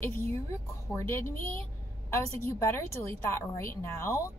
If you recorded me, I was like, you better delete that right now.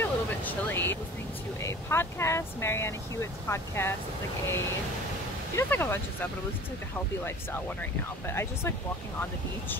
a little bit chilly listening to a podcast, Marianna Hewitt's podcast. It's like a she does like a bunch of stuff, but it was like the healthy lifestyle one right now. But I just like walking on the beach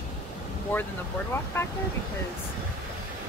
more than the boardwalk back there because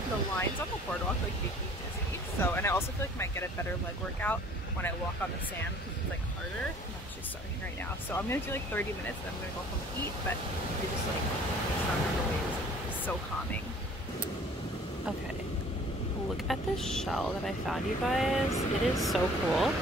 the lines on the boardwalk like make me dizzy. So and I also feel like I might get a better leg workout when I walk on the sand because it's like harder. I'm actually starting right now. So I'm gonna do like 30 minutes, then I'm gonna go home and eat, but I just like sound of the waves is so calming. Okay look at this shell that I found, you guys. It is so cool.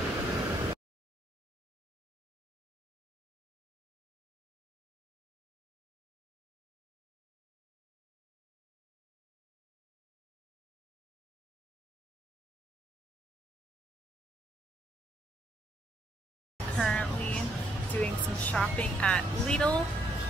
Shopping at Lidl.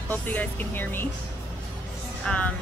Hopefully you guys can hear me. Um,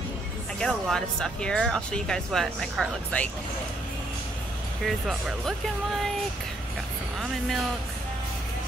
I get a lot of stuff here. I'll show you guys what my cart looks like. Here's what we're looking like. Got some almond milk,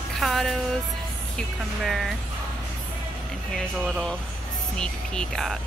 avocados, cucumber, and here's a little sneak peek at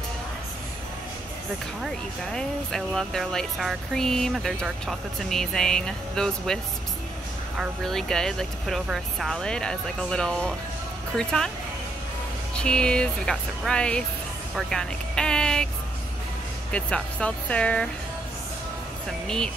the cart, you guys. I love their light sour cream. Their dark chocolate's amazing. Those wisps are really good, like to put over a salad as like a little crouton. Cheese, we got some rice, organic eggs, good soft seltzer, some meat.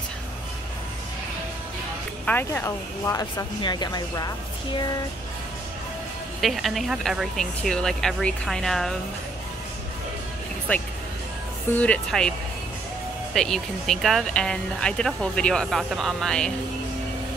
I get a lot of stuff in here. I get my wraps here. They and they have everything too, like every kind of I guess like food type that you can think of and I did a whole video about them on my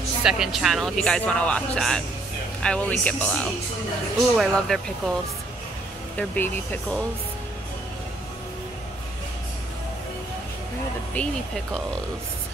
second channel if you guys want to watch that. I will link it below. Ooh, I love their pickles. Their baby pickles. Where are the baby pickles?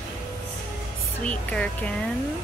Sweet gherkins.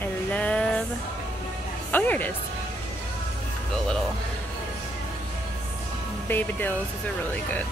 I love. Oh, here it is. The little baby dills. These are really good.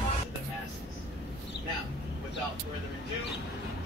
Now, without further ado,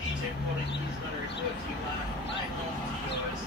DJ Cody is going to report to you on my home to yours.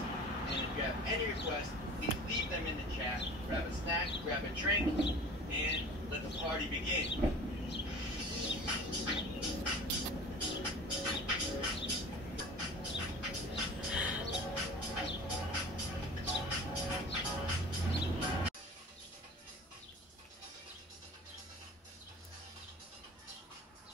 And if you have any requests, please leave them in the chat. Grab a snack, grab a drink, and let the party begin.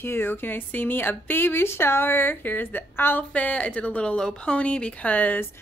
Two, can you guys see me? A baby shower. Here's the outfit. I did a little low pony because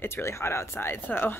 it's really hot outside. So,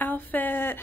outfit,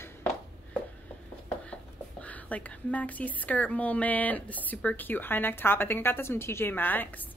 like maxi skirt moment, super cute high neck top. I think I got this from TJ Maxx.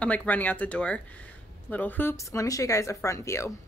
I'm like running out the door. Little hoops. Let me show you guys a front view.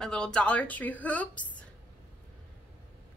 My little Dollar Tree hoops.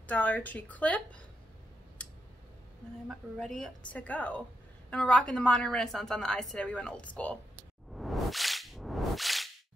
Dollar Tree clip and I'm ready to go. And we're rocking the modern renaissance on the eyes today. We went old school.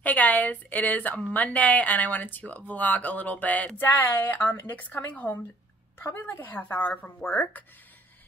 Hey guys, it is Monday and I wanted to vlog a little bit. Today, um, Nick's coming home probably like a half hour from work.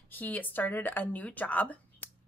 He started a new job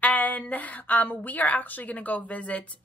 and um, we are actually gonna go visit,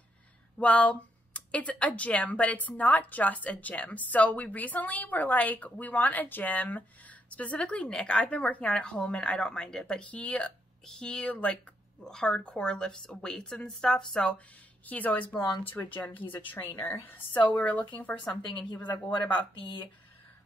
well, it's a gym, but it's not just a gym. So we recently were like, we want a gym specifically Nick. I've been working out at home and I don't mind it, but he he like hardcore lifts weights and stuff. So he's always belonged to a gym. He's a trainer. So we were looking for something and he was like, "Well, what about the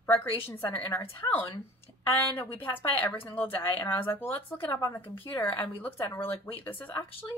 recreation center in our town?" And we passed by every single day and I was like, "Well, let's look it up on the computer." And we looked at it and we're like, "Wait, this is actually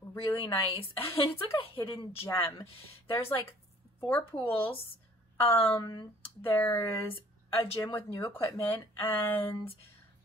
really nice." And it's like a hidden gem. There's like four pools. Um there's a gym with new equipment and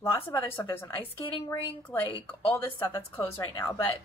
lots of other stuff. There's an ice skating rink, like all this stuff that's closed right now. But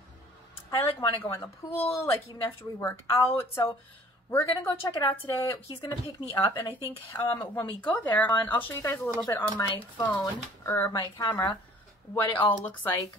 I like want to go in the pool, like even after we work out. So we're gonna go check it out today. He's gonna pick me up, and I think um, when we go there, on I'll show you guys a little bit on my phone or my camera what it all looks like,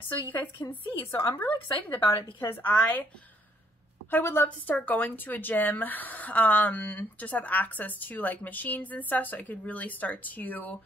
so you guys can see. So I'm really excited about it because I I would love to start going to a gym, um, just have access to like machines and stuff so I could really start to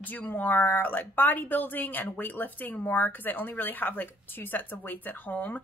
do more like bodybuilding and weightlifting more because I only really have like two sets of weights at home.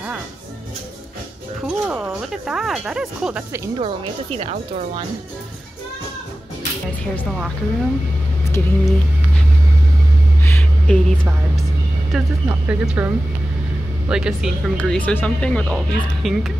Wow. Cool, look at that. That is cool. That's the indoor one. We have to see the outdoor one. Guys, here's the locker room. It's giving me 80s vibes. Does this not fit it's from like a scene from Grease or something with all these pink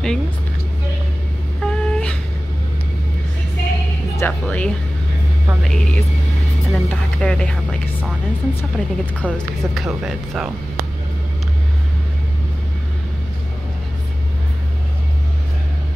things? Definitely from the 80s. And then back there they have like saunas and stuff, but I think it's closed because of COVID, so.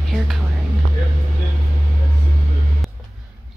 Hair coloring.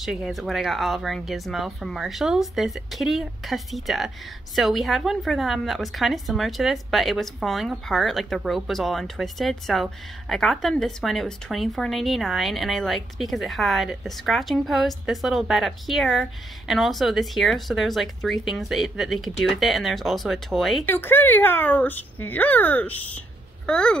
Show you guys what I got Oliver and Gizmo from Marshalls. This kitty casita. So we had one for them that was kind of similar to this, but it was falling apart. Like the rope was all untwisted. So I got them this one. It was $24.99 and I liked because it had the scratching post, this little bed up here, and also this here. So there's like three things that, that they could do with it. And there's also a toy. New kitty house! Yes! Oh,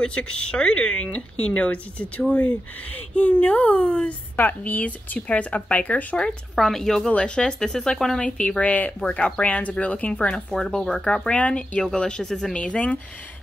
it's exciting. He knows it's a toy. He knows. Got these two pairs of biker shorts from Yogalicious. This is like one of my favorite workout brands. If you're looking for an affordable workout brand, Yogalicious is amazing.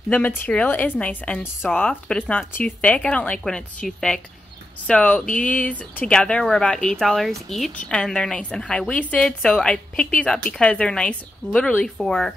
The material is nice and soft, but it's not too thick. I don't like when it's too thick. So these together were about $8 each and they're nice and high-waisted. So I picked these up because they're nice literally for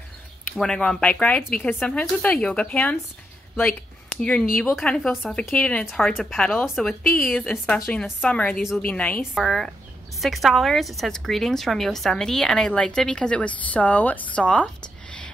when I go on bike rides because sometimes with the yoga pants, like your knee will kind of feel suffocated and it's hard to pedal. So with these, especially in the summer, these will be nice. For $6, it says greetings from Yosemite and I liked it because it was so soft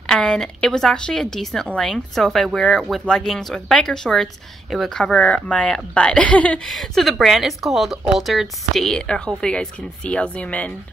and it was actually a decent length. So if I wear it with leggings or biker shorts it would cover my butt. So the brand is called Altered State. Or hopefully you guys can see. I'll zoom in.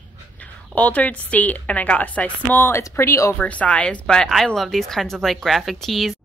Altered State and I got a size small. It's pretty oversized but I love these kinds of like graphic tees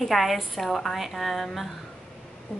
Hey guys, so I am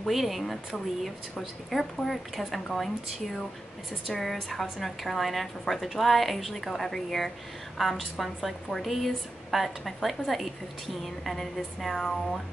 waiting to leave to go to the airport because I'm going to my sister's house in North Carolina for 4th of July. I usually go every year. I'm just going for like four days, but my flight was at 8.15 and it is now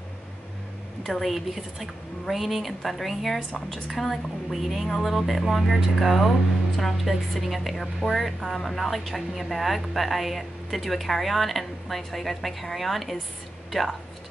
delayed because it's like raining and thundering here so I'm just kind of like waiting a little bit longer to go so I don't have to be like sitting at the airport um, I'm not like checking a bag but I did do a carry-on and let me tell you guys my carry-on is stuffed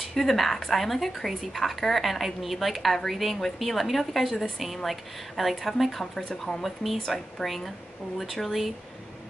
to the max. I am like a crazy packer and I need like everything with me. Let me know if you guys are the same. Like I like to have my comforts of home with me so I bring literally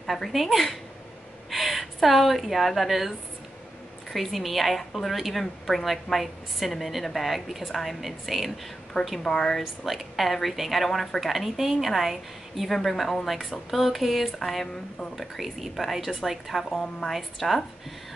everything. so yeah, that is crazy me. I literally even bring like my cinnamon in a bag because I'm insane. Protein bars, like everything. I don't want to forget anything and I even bring my own like silk pillowcase. I'm a little bit crazy but I just like to have all my stuff.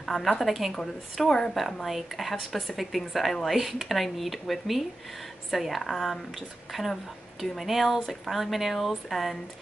Um, not that I can't go to the store, but I'm like, I have specific things that I like and I need with me. So yeah, um, just kind of doing my nails, like filing my nails and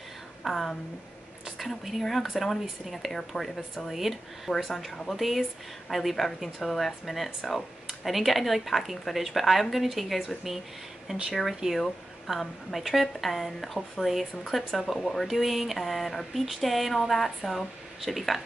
um, just kind of waiting around because I don't want to be sitting at the airport if it's delayed. Worse on travel days, I leave everything till the last minute. So I didn't get any like packing footage, but I'm going to take you guys with me and share with you um, my trip and hopefully some clips of what we're doing and our beach day and all that. So should be fun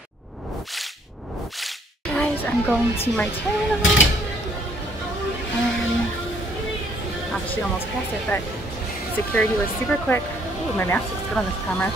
I'm going to my terminal. Um, actually almost passed it, but security was super quick. Ooh, my mask looks good on this camera.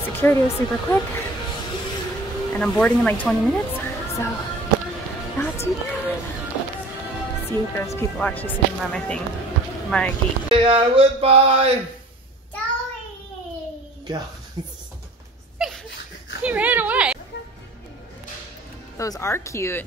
Security was super quick. And I'm boarding in like 20 minutes, so not too bad. See if there's people actually sitting by my thing, my gate. Hey, I would buy. Go. he ran away. Those are cute.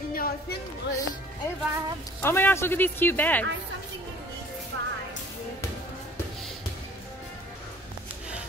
No, I think. If I have Oh my gosh, look at these cute bags. something in these five.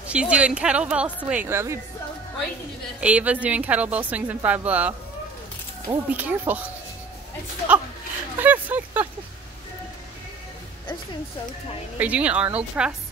She's doing kettlebell swing. That'd be Ava's doing kettlebell swings in Five Below. Oh, be careful. Oh, I was like, This thing's so tiny. Are you doing an Arnold press?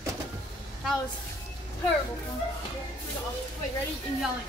That was terrible. Wait, ready? And yelling.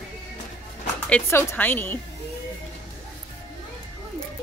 It's so tiny.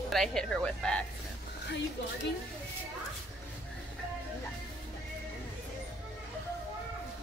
But I hit her with by accident. Are you vlogging?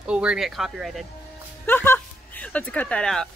Oh, we're gonna get copyrighted. Let's cut that out.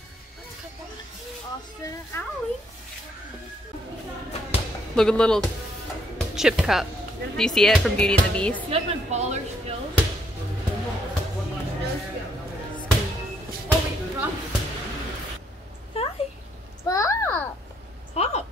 Austin Alley. Look at little chip cup. Do you see it from Beauty and the Beast? You like my baller skills? Oh wait, wrong. Hi. Bob. Pop.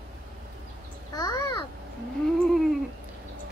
Bob.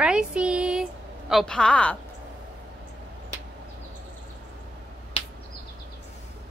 Brycey. Oh, Pop.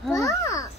Bob.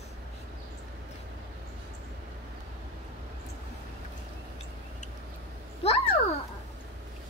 Bob.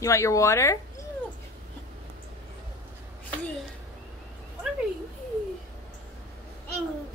You want your water? What are you? And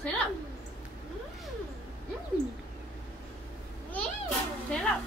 Stand up. Mm. Stand up.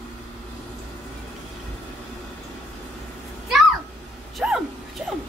Jump. Jump. Jump.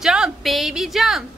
Jump, baby, jump.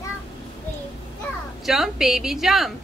Jump. Wait, jump. Jump, baby, jump.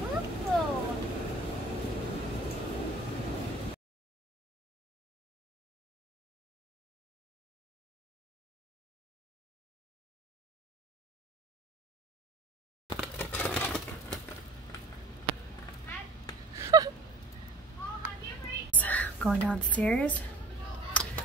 Purple. Going downstairs.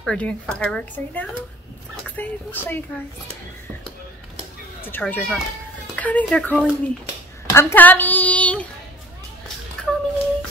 We're doing fireworks right now. So excited. I'll show you guys. The charger's not coming. They're calling me. I'm coming. Coming.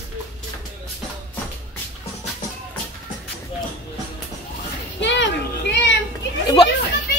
Kim, Kim, Kim what?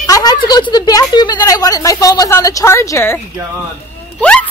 I had to go to the bathroom and then I wanted my phone was on the charger. Oh what?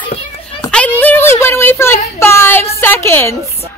I literally went away for like five seconds.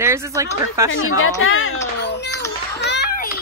Theirs is like professional. Can you get that? Oh no, hurry.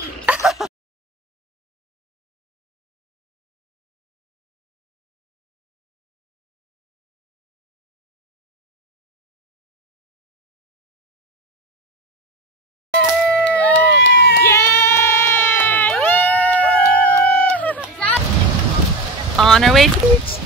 On our way to the beach.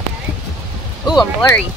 Ooh, I'm blurry.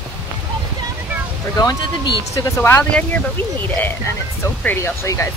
We're going to the beach. Took us a while to get here, but we made it. And it's so pretty. I'll show you guys.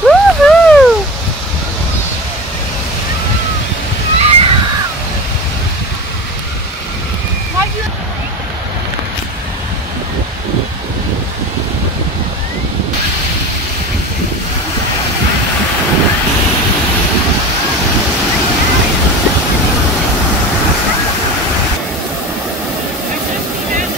Woohoo!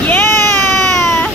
Yeah!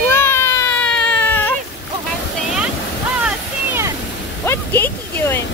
Wow! Oh, have sand? Oh, sand! What's Gakey doing?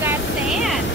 Got sand.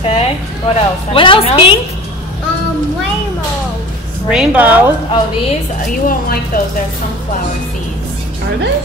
Okay. What else? What else, Anything Pink? Um, rainbow. Rainbow. Oh, these you won't like those. They're sunflower seeds. Are they?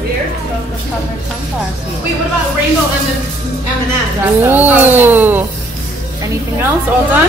Weird. Those are sunflower seeds. Wait, what about rainbow and the M&M? Got those. Ooh. Anything else? All done?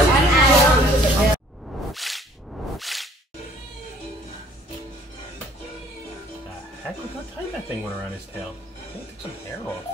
Heck? Look how tight that thing went around his tail. I think it took some hair off.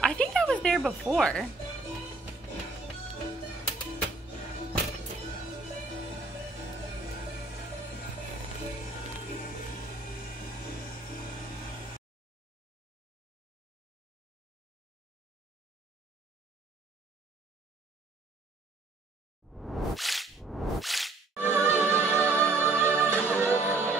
I think that was there before.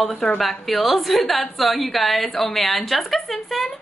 All the throwback feels with that song, you guys. Oh man, Jessica Simpson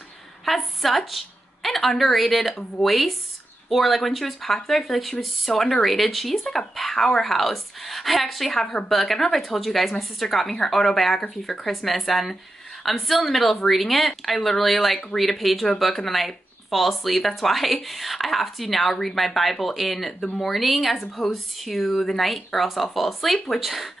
has such an underrated voice. Or like when she was popular, I feel like she was so underrated. She's like a powerhouse. I actually have her book. I don't know if I told you guys, my sister got me her autobiography for Christmas and I'm still in the middle of reading it. I literally like read a page of a book and then I fall asleep. That's why I have to now read my Bible in the morning as opposed to the night or else I'll fall asleep, which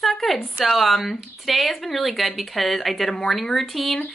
is not good. So um, today has been really good because I did a morning routine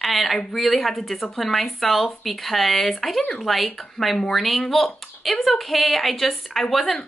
and I really had to discipline myself because I didn't like my morning. Well, it was okay. I just, I wasn't,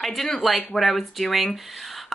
I didn't like what I was doing.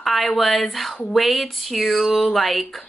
I was way too like,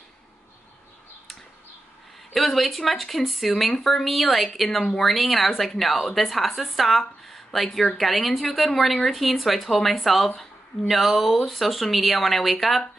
it was way too much consuming for me like in the morning and I was like, no, this has to stop. Like you're getting into a good morning routine. So I told myself no social media when I wake up.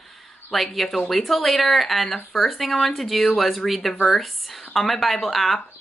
Like you have to wait till later. And the first thing I wanted to do was read the verse on my Bible app.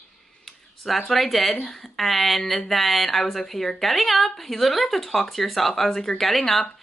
So that's what I did. And then I was like, okay, you're getting up. You literally have to talk to yourself. I was like, you're getting up.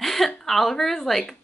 Oliver is like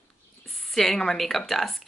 standing on my makeup desk.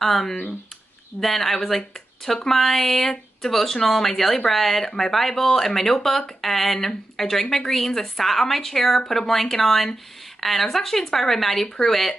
Um, then I was like, took my devotional, my daily bread, my Bible, and my notebook, and I drank my greens. I sat on my chair, put a blanket on, and I was actually inspired by Maddie Pruitt.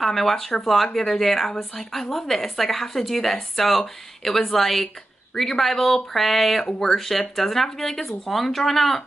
Um, I watched her vlog the other day, and I was like, I love this. Like, I have to do this. So it was like, read your Bible, pray, worship. Doesn't have to be like this long, drawn out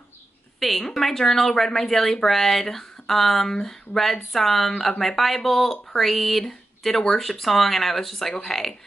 thing. My journal, read my daily bread, um, read some of my Bible, prayed, did a worship song, and I was just like, okay,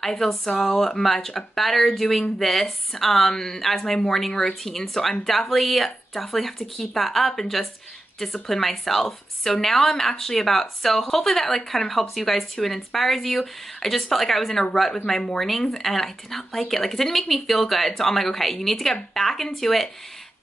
I feel so much better doing this um, as my morning routine. So I'm definitely, definitely have to keep that up and just discipline myself. So now I'm actually about, so hopefully that like kind of helps you guys too and inspires you. I just felt like I was in a rut with my mornings and I did not like it. Like it didn't make me feel good. So I'm like, okay, you need to get back into it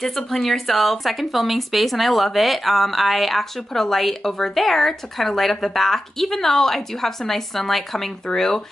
discipline yourself. Second filming space and I love it. Um, I actually put a light over there to kind of light up the back, even though I do have some nice sunlight coming through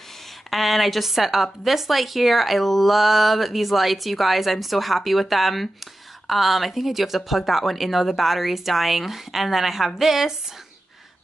and I just set up this light here. I love these lights, you guys. I'm so happy with them. Um, I think I do have to plug that one in though, the battery's dying. And then I have this,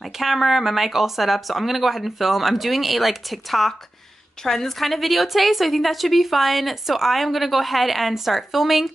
my camera, my mic all set up. So I'm gonna go ahead and film. I'm doing a like TikTok trends kind of video today, so I think that should be fun. So I am gonna go ahead and start filming.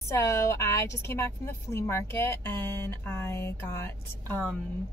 So I just came back from the flea market and I got um,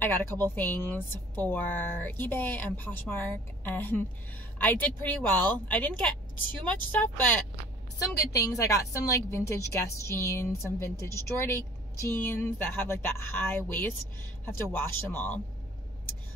I got a couple things for eBay and Poshmark and I did pretty well. I didn't get too much stuff, but some good things. I got some like vintage Guess jeans, some vintage Jordan jeans that have like that high waist. I have to wash them all.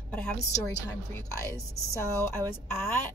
But I have a story time for you guys. So I was at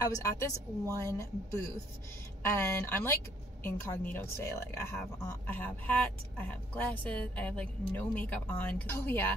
I was at this one booth and I'm like incognito today. Like I have uh, I have hat, I have glasses, I have like no makeup on. Oh yeah,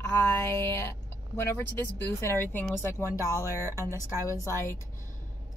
I went over to this booth and everything was like one dollar, and this guy was like,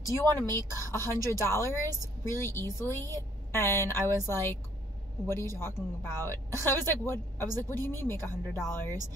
"Do you want to make a hundred dollars really easily?" And I was like, "What are you talking about?" I was like, "What?" I was like, "What do you mean make a hundred dollars?"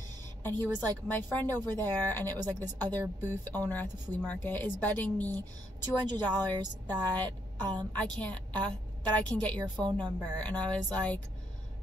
and he was like my friend over there and it was like this other booth owner at the flea market is betting me $200 that um, i can't uh, that I can get your phone number. And I was like,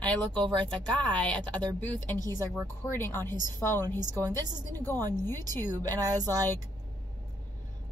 I look over at the guy at the other booth and he's like recording on his phone. He's going, This is gonna go on YouTube. And I was like,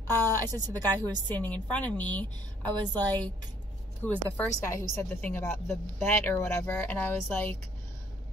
uh, I said to the guy who was standing in front of me, I was like, who was the first guy who said the thing about the bet or whatever. And I was like,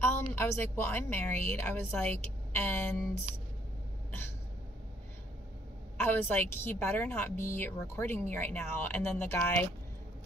um, I was like, Well, I'm married. I was like, and I was like, he better not be recording me right now. And then the guy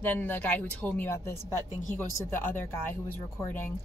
then the guy who told me about this bet thing, he goes to the other guy who was recording.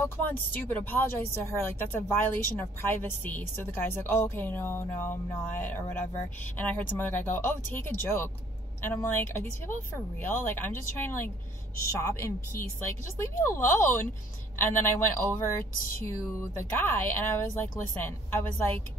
Oh, come on, stupid, apologize to her. Like, that's a violation of privacy. So the guy's like, oh, okay, no, no, I'm not, or whatever. And I heard some other guy go, oh, take a joke. And I'm like, are these people for real? Like, I'm just trying to, like, shop in peace. Like, just leave me alone. And then I went over to the guy and I was like, listen, I was like,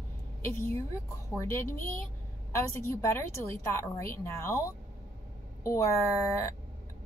if you recorded me, I was like, you better delete that right now or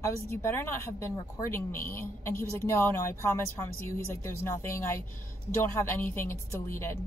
I was like, you better not have been recording me. And he was like, no, no, I promise, promise you. He's like, there's nothing. I don't have anything. It's deleted.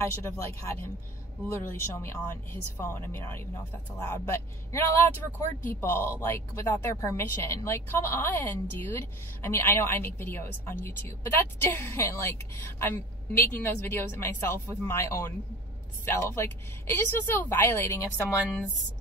I should have like had him literally show me on his phone. I mean, I don't even know if that's allowed, but you're not allowed to record people like without their permission. Like, come on, dude. I mean, I know I make videos on YouTube, but that's different. Like, I'm making those videos myself with my own self. Like, it just feels so violating if someone's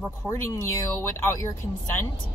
recording you without your consent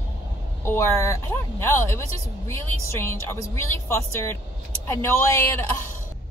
or I don't know. It was just really strange. I was really flustered, annoyed.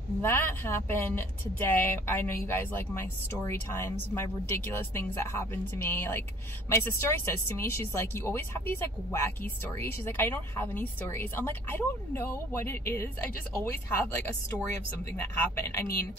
That happened today. I know you guys like my story times, my ridiculous things that happened to me. Like my sister says to me, she's like, "You always have these like wacky stories." She's like, "I don't have any stories." I'm like, "I don't know what it is. I just always have like a story of something that happened." I mean,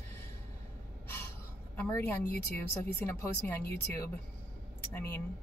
I'm already on YouTube, so if he's gonna post me on YouTube, I mean,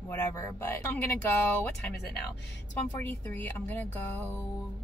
whatever. But I'm gonna go. What time is it now? It's 1:43. I'm gonna go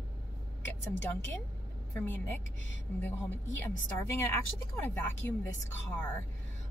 get some Dunkin' for me and Nick. I'm gonna go home and eat. I'm starving, and I actually think I want to vacuum this car.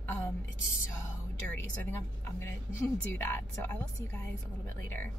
Um, it's so dirty, so I think I'm I'm gonna do that. So I will see you guys a little bit later.